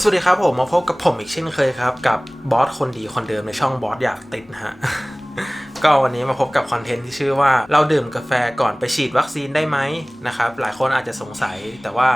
สวัสดีครับผมมาพบกับผมอีกเช่นเคยครับ กับบอสคนดีคนเดิมในช่องบอสอยากติดฮะ ก็วันนี้มาพบกับคอนเทนต์ที่ชื่อว่า เราดื่มกาแฟก่อนไปฉีดวัคซีนได้ไหมนะครับ หลายคนอาจจะสงสัยแต่ว่า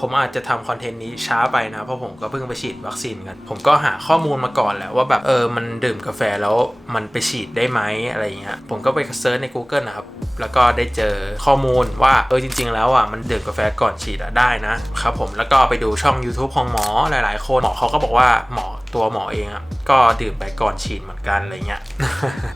ผมอาจจะทำคอนเทนต์นี้ช้าไปนะ เพราะผมก็เพิ่งไปฉีดวัคซีนกัน ผมก็หาข้อมูลมาก่อนแหละว่าแบบเออมันดื่มกาแฟแล้วมันไปฉีดได้ไหมอะไรเงี้ยผมก็ไปเซิร์ชใน Google นะครับ แล้วก็ได้เจอข้อมูลว่าเออจริง ๆ แล้วอะมันดื่มกาแฟก่อนฉีดอะได้นะครับผมแล้วก็ไปดูช่อง YouTube ของหมอหลาย ๆ คนหมอเขาก็บอกว่าหมอตัวหมอเองอะก็ดื่มไปก่อนฉีดเหมือนกันอะไรเงี้ย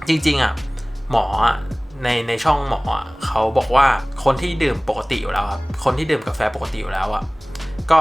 จริงๆอะหมออะ ในในช่องหมออะเขาบอกว่าคนที่ดื่มปกติอยู่แล้วครับคนที่ดื่มกาแฟปกติอยู่แล้วอะก็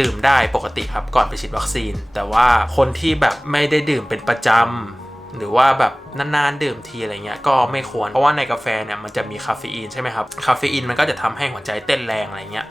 ดื่มได้ปกติครับก่อนไปฉีดวัคซีน แต่ว่าคนที่แบบไม่ได้ดื่มเป็นประจำหรือว่าแบบนานๆดื่มทีอะไรเงี้ยก็ไม่ควรเพราะว่าในกาแฟเนี่ยมันจะมีคาเฟอีนใช่ไหมครับคาเฟอีนมันก็จะทำให้หัวใจเต้นแรงอะไรเงี้ย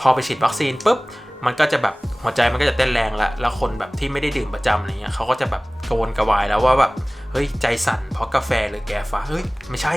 พอไปฉีดวัคซีนปุ๊บมันก็จะแบบหัวใจมันก็จะเต้นแรงละแล้วคนแบบที่ไม่ได้ดื่มประจำอะไรเงี้ยเขาก็จะแบบกระวนกระวายแล้วว่าแบบ เฮ้ยใจสั่นเพราะกาแฟหรือแกฟ้าเฮ้ยไม่ใช่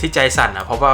ที่ใจสั่นอะเพราะว่า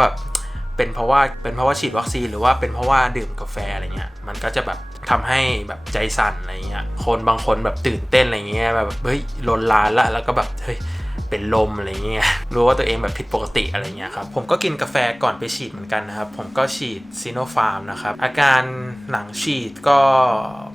เป็นเพราะว่าเป็นเพราะว่าฉีดวัคซีนหรือว่าเป็นเพราะว่าดื่มกาแฟอะไรเงี้ยมันก็จะแบบทำให้แบบใจสั่นอะไรเงี้ยคนบางคนแบบตื่นเต้นอะไรเงี้ยแบบเฮ้ยลนลานละแล้วก็แบบเฮ้ยเป็นลมอะไรเงี้ยรู้ว่าตัวเองแบบผิดปกติอะไรเงี้ยครับผมก็กินกาแฟก่อนไปฉีดเหมือนกันนะครับ ผมก็ฉีดซีโนฟาร์มนะครับ อาการหลังฉีดก็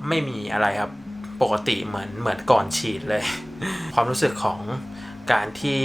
ไม่มีอะไรครับ ปกติเหมือนเหมือนก่อนฉีดเลย ความรู้สึกของการที่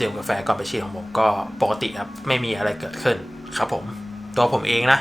ดื่มกาแฟก่อนไปฉีดของผมก็ปกติครับไม่มีอะไรเกิดขึ้นครับผมตัวผมเองนะ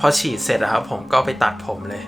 พอฉีดเสร็จอะครับ ผมก็ไปตัดผมเลย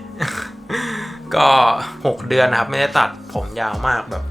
ก็ 6 เดือนนะครับ ไม่ได้ตัดผมยาวมากแบบ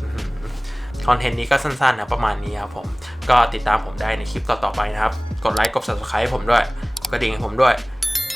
คอนเทนต์นี้ก็สั้นๆนะประมาณนี้ครับผม ก็ติดตามผมได้ในคลิปต่อๆไปนะครับ กดไลค์กด subscribe ผมด้วย กดกระดิ่งให้ผมด้วย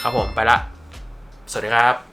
ครับผมไปละ สวัสดีครับ